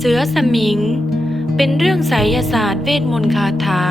เสือสมิง เป็นเรื่องไสยศาสตร์เวทมนต์คาถา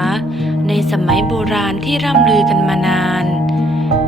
ในสมัยโบราณที่ร่ำลือกันมานาน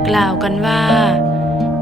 กล่าวกันว่า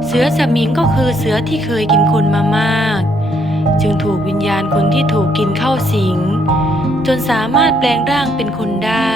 เสือสมิงก็คือเสือที่เคยกินคนมามาก จึงถูกวิญญาณคนที่ถูกกินเข้าสิง จนสามารถแปลงร่างเป็นคนได้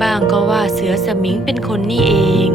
บางก็ว่าเสือสมิงเป็นคนนี่เอง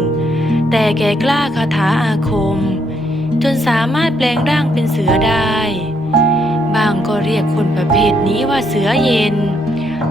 แต่แกกล้าคาถาอาคม จนสามารถแปลงร่างเป็นเสือได้างก็เรียกคนประเภทนี้ว่าเสือเย็น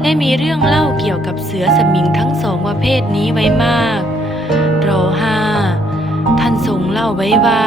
และมีเรื่องเล่าเกี่ยวกับเสือสมิงทั้งสองประเภทนี้ไว้มากรอห้าท่านทรงเล่าไว้ว่า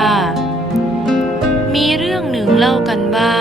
มีเรื่องหนึ่งเล่ากันว่า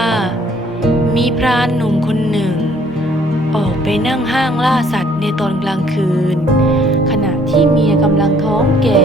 มีพรานหนุ่มคนหนึ่ง ออกไปนั่งห้างล่าสัตว์ในตอนกลางคืน ขณะที่เมียกำลังท้องแก่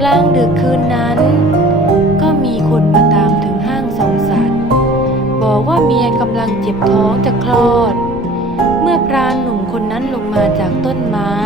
กลางดึกคืนนั้น ก็มีคนมา ว่าเมียกำลังเจ็บท้องจะคลอด เมื่อพรานหนุ่มคนนั้นลงมาจากต้นไม้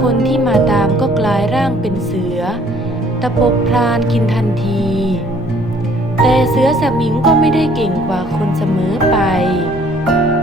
คนที่มาตามก็กลายร่างเป็นเสือ ตะปบพรานกินทันที แต่เสือสมิงก็ไม่ได้เก่งกว่าคนเสมอไป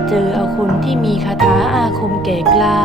เจอเอาคนที่มีคาถาอาคมแก่กล้า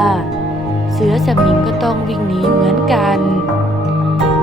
เสือสมิงก็ต้องวิ่งหนีเหมือนกัน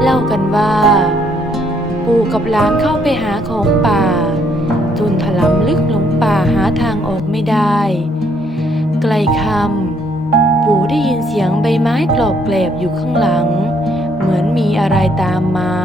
เล่ากันว่า ปู่กับหลานเข้าไปหาของป่า จนถลำลึกลงป่าหาทางออกไม่ได้ ไกลคำปู่ได้ยินเสียงใบไม้กรอบแกรบอยู่ข้างหลัง เหมือนมีอะไรตามมา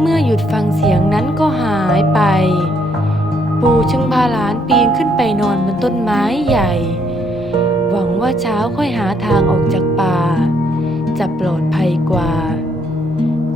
เมื่อหยุดฟังเสียงนั้นก็หายไป ปู่จึงพาหลานปีนขึ้นไปนอนบนต้นไม้ใหญ่ หวังว่าเช้าค่อยหาทางออกจากป่า จะปลอดภัยกว่า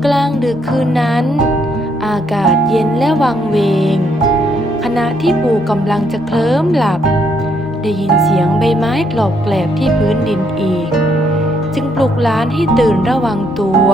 กลางดึกคืนนั้นอากาศเย็นและวังเวง ขณะที่ปู่กำลังจะเคลิ้มหลับ ได้ยินเสียงใบไม้กรอบแกลบที่พื้นดินอีก จึงปลุกหลานให้ตื่นระวังตัว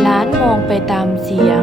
หลานมองไปตามเสียง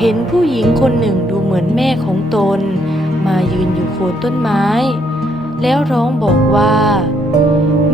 เห็นผู้หญิงคนหนึ่งดูเหมือนแม่ของตน มายืนอยู่โคนต้นไม้ แล้วร้องบอกว่า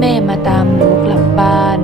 แม่มาตามหนูกลับบ้าน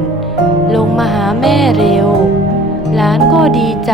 ลงมาหาแม่เร็วหลานก็ดีใจ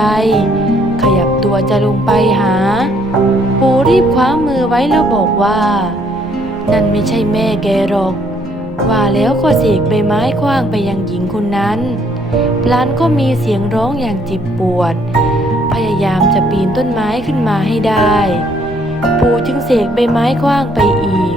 ตัวจะลงไปหา ปู่รีบคว้ามือไว้แล้วบอกว่า นั่นไม่ใช่แม่แกหรอก ว่าแล้วก็เสกใบไม้คว้างไปยังหญิงคนนั้นหลานก็มีเสียงร้องอย่างจ็บปวด พยายามจะปีนต้นไม้ขึ้นมาให้ได้ ปู่จึงเสกใบไม้คว้างไปอีก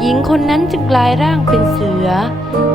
หญิงคนนั้นจึงกลายร่างเป็นเสือ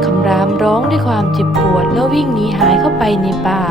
คำรามร้องด้วยความเจ็บปวดแล้ววิ่งหนีหายเข้าไปในป่า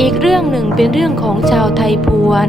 อีกเรื่องหนึ่งเป็นเรื่องของชาวไทยพวน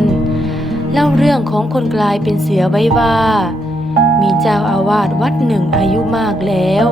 เล่าเรื่องของคนกลายเป็นเสือไว้ว่า มีเจ้าอาวาสวัดหนึ่งอายุมากแล้ว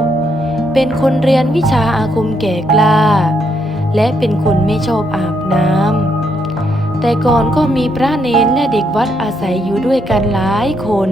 เป็นคนเรียนวิชาอาคมแก่กล้า และเป็นคนไม่ชอบอาบน้ำแต่ก่อนก็มีพระเนนและเด็กวัดอาศัยอยู่ด้วยกันหลายคน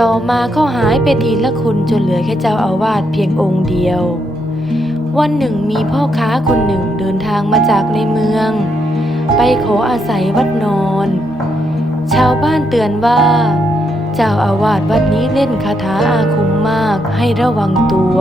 ต่อมาก็หายไปทีละคนจนเหลือแค่เจ้าอาวาสเพียงองค์เดียว วันหนึ่งมีพ่อค้าคนหนึ่งเดินทางมาจากในเมือง ไปขออาศัยวัดนอน ชาวบ้านเตือนว่า เจ้าอาวาสวัดนี้เล่นคาถาอาคมมากให้ระวังตัว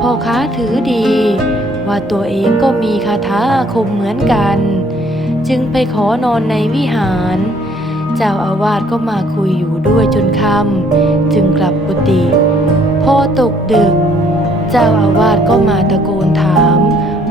พ่อค้าถือดี ว่าตัวเองก็มีคาถาอาคมเหมือนกัน จึงไปขอนอนในวิหาร เจ้าอาวาสก็มาคุยอยู่ด้วยจนค่ำจึงกลับกุฏิพอตกดึก เจ้าอาวาสก็มาตะโกนถาม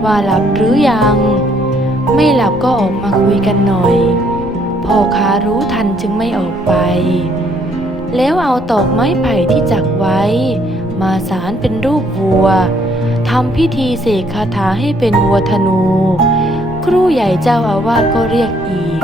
ว่าหลับหรือยัง ไม่หลับก็ออกมาคุยกันหน่อย พ่อค้ารู้ทันจึงไม่ออกไป แล้วเอาตอกไม้ไผ่ที่จักไว้ มาสารเป็นรูปวัวทำพิธีเสกคาถาให้เป็นวัวธนู ครูใหญ่เจ้าอาวาสก็เรียกอีก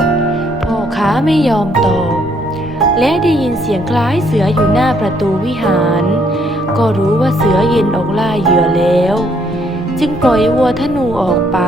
พ่อค้าไม่ยอมตอบ และได้ยินเสียงคล้ายเสืออยู่หน้าประตูวิหาร ก็รู้ว่าเสือเย็นออกล่าเหยื่อแล้ว จึงปล่อยวัวธนูออกไป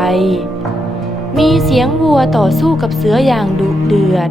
มีเสียงวัวต่อสู้กับเสืออย่างดุเดือด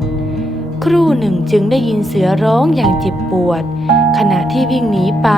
ครู่หนึ่งจึงได้ยินเสือร้องอย่างเจ็บปวด ขณะที่วิ่งหนีไป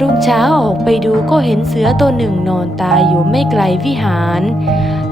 รุ่งเช้าออกไปดูก็เห็นเสือตัวหนึ่งนอนตายอยู่ไม่ไกลวิหาร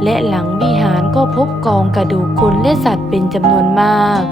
และหลังวิหารก็พบกองกระดูกคนและสัตว์เป็นจำนวนมาก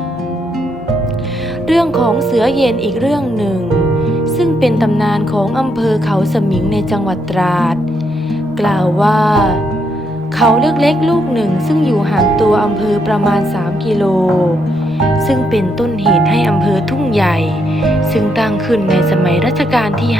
เรื่องของเสือเย็นอีกเรื่องหนึ่ง ซึ่งเป็นตำนานของอำเภอเขาสมิงในจังหวัดตราด กล่าวว่า เขาเล็กๆลูกหนึ่งซึ่งอยู่ห่างตัวอำเภอประมาณ 3 กิโล ซึ่งเป็นต้นเหตุให้อำเภอทุ่งใหญ่ ซึ่งตั้งขึ้นในสมัยรัชกาลที่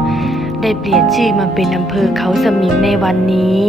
5 ได้เปลี่ยนชื่อมาเป็นอำเภอเขาสมิงในวันนี้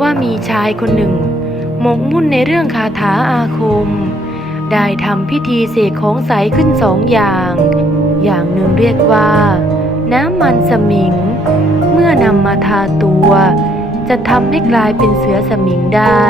ว่ามีชายคนหนึ่งหมกมุ่นในเรื่องคาถาอาคม ได้ทำพิธีเสกของใสขึ้นสองอย่าง อย่างหนึ่งเรียกว่า น้ำมันสมิง เมื่อนำมาทาตัว จะทำให้กลายเป็นเสือสมิงได้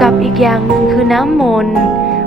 กับอีกอย่างหนึ่งคือน้ำมนต์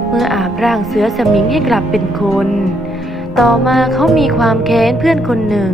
เมื่ออาบร่างเสือสมิงให้กลับเป็นคน ต่อมาเขามีความแค้นเพื่อนคนหนึ่ง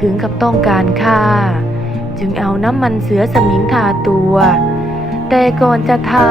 ถึงกับต้องการฆ่า จึงเอาน้ำมันเสือสมิงทาตัว แต่ก่อนจะทา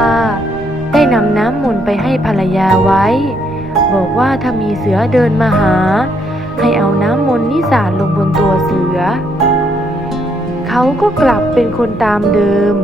ได้นำน้ำมนต์ไปให้ภรรยาไว้ บอกว่าถ้ามีเสือเดินมาหา ให้เอาน้ำมนต์นิสาดลงบนตัวเสือ เขาก็กลับเป็นคนตามเดิม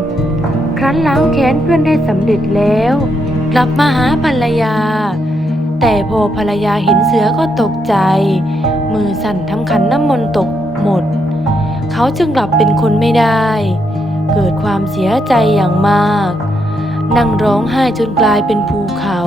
ครั้นล้างแค้นเพื่อนได้สำเร็จแล้ว กลับมาหาภรรยา แต่พอภรรยาเห็นเสือก็ตกใจ มือสั่นทำขันน้ำมนต์ตกหมด เขาจึงกลับเป็นคนไม่ได้ เกิดความเสียใจอย่างมาก นั่งร้องไห้จนกลายเป็นภูเขา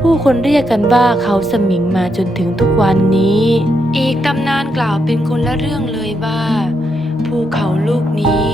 ผู้คนเรียกกันว่าเขาสมิงมาจนถึงทุกวันนี้ อีกตำนานกล่าวเป็นคนละเรื่องเลยว่า ภูเขาลูกนี้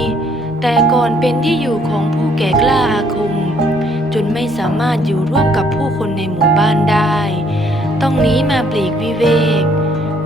แต่ก่อนเป็นที่อยู่ของผู้แก่กล้าอาคม จนไม่สามารถอยู่ร่วมกับผู้คนในหมู่บ้านได้ ต้องหนีมาปลีกวิเวก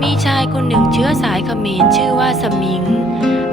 มีชายคนหนึ่งเชื้อสายเขมรชื่อว่าสมิง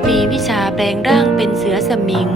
มีวิชาแปลงร่างเป็นเสือสมิง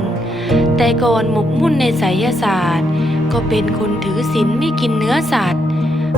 แต่ก่อนหมกมุ่นในไสยศาสตร์ ก็เป็นคนถือศีลไม่กินเนื้อสัตว์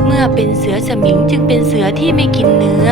เมื่อเป็นเสือสมิงจึงเป็นเสือที่ไม่กินเนื้อ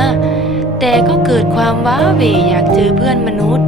แต่ก็เกิดความว้าเหวอยากเจอเพื่อนมนุษย์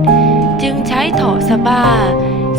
จึงใช้เถาะสะบ้า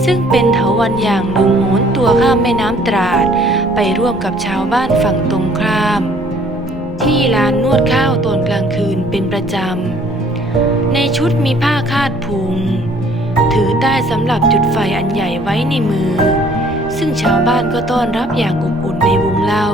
ซึ่งเป็นเถาวันอย่างหนึ่งโหนตัวข้ามแม่น้ำตราด ไปร่วมกับชาวบ้านฝั่งตรงข้าม ที่ลานนวดข้าวตอนกลางคืนเป็นประจำในชุดมีผ้าคาดพุง ถือใต้สำหรับจุดไฟอันใหญ่ไว้ในมือ ซึ่งชาวบ้านก็ต้อนรับอย่างอบอุ่นในวงเล่า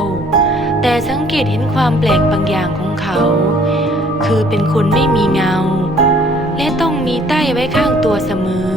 แต่สังเกตเห็นความแปลกบางอย่างของเขา คือเป็นคนไม่มีเงา และต้องมีใต้ไว้ข้างตัวเสมอ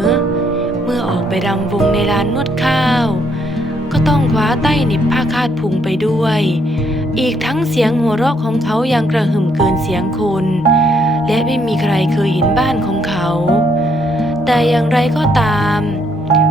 เมื่อออกไปรำวงในร้านนวดข้าว ก็ต้องคว้าใต้เหน็บผ้าคาดพุงไปด้วย อีกทั้งเสียงหัวเราะของเขายังกระหึ่มเกินเสียงคน และไม่มีใครเคยเห็นบ้านของเขา แต่อย่างไรก็ตาม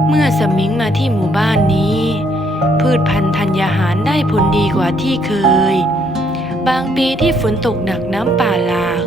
เมื่อสมิงมาที่หมู่บ้านนี้ พืชพันธุ์ธัญญาหารได้ผลดีกว่าที่เคย บางปีที่ฝนตกหนักน้ำป่าหลาก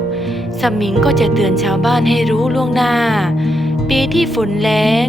สมิงก็จะเตือนชาวบ้านให้รู้ล่วงหน้า ปีที่ฝนแล้ง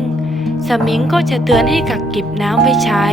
สมิงก็จะเตือนให้กักเก็บน้ำไว้ใช้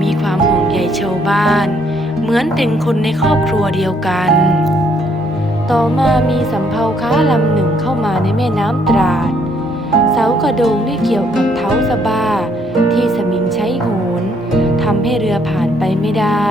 มีความห่วงใยชาวบ้าน เหมือนเป็นคนในครอบครัวเดียวกัน ต่อมามีสำเภาค้าลำหนึ่งเข้ามาในแม่น้ำตราด เสากระโดงได้เกี่ยวกับเท้าสะบ้า ที่สมิงใช้โหนทำให้เรือผ่านไปไม่ได้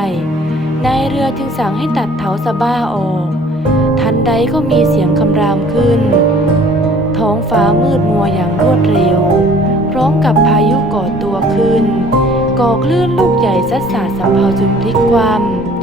นายเรือจึงสั่งให้ตัดเท้าสะบ้าออก ทันใดก็มีเสียงคำรามขึ้น ท้องฟ้ามืดมัวอย่างรวดเร็ว พร้อมกับพายุก่อตัวขึ้นก่อคลื่นลูกใหญ่ซัดสาดสำเภาจนพลิกคว่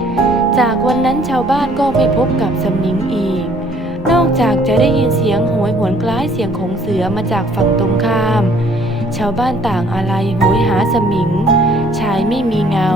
ำจากวันนั้นชาวบ้านก็ไม่พบกับสมิงอีก นอกจากจะได้ยินเสียงโหยหวนคล้ายเสียงของเสือมาจากฝั่งตรงข้าม ชาวบ้านต่างอะไรโหยหาสมิง ชายไม่มีเงา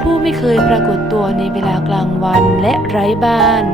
ผู้ไม่เคยปรากฏตัวในเวลากลางวันและไร้บ้าน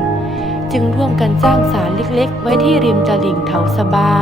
จึงร่วมกันสร้างศาลเล็กๆ ไว้ที่ริมตลิ่งเถาสบา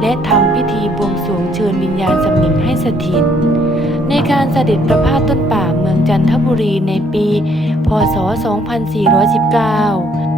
และทำพิธีบวงสรวงเชิญวิญญาณสมิงให้สถิตในการเสด็จประพาสต้นป่าเมืองจันทบุรีในปี พศ 2419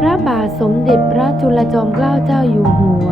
พระบาทสมเด็จพระจุลจอมเกล้าเจ้าอยู่หัว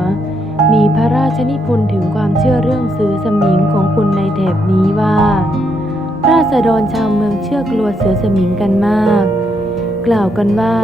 มีพระราชนิพนธ์ถึงความเชื่อเรื่องสือสมิงของคนในแถบนี้ว่า ราษฎรชาวเมืองเชื่อกลัวเสือสมิงกันมาก กล่าวกันว่า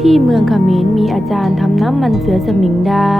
ที่เมืองเขมรมีอาจารย์ทำน้ำมันเสือสมิงได้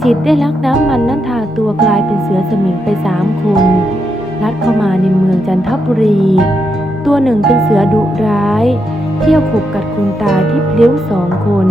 สิทธิ์ได้ลักน้ำมันนั้นทาตัวกลายเป็นเสือสมิงไปสามคนลัดเข้ามาในเมืองจันทบุรี ตัวหนึ่งเป็นเสือดุร้าย เที่ยวขบกัดคุณตาที่เพลี้ยวสองคน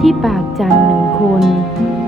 ที่ปากจันหนึ่งคน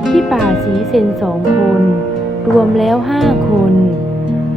ที่ป่าสีเซนสองคน รวมแล้วห้าคน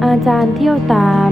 อาจารย์เที่ยวตาม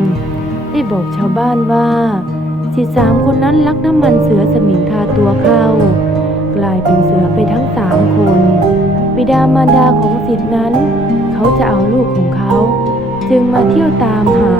ได้บอกชาวบ้านว่าสิสามคนนั้นลักน้ำมันเสือสมิงทาตัวเข้า กลายเป็นเสือไปทั้งสามคนบิดามารดาของสิทธินั้น เขาจะเอาลูกของเขา จึงมาเที่ยวตามหา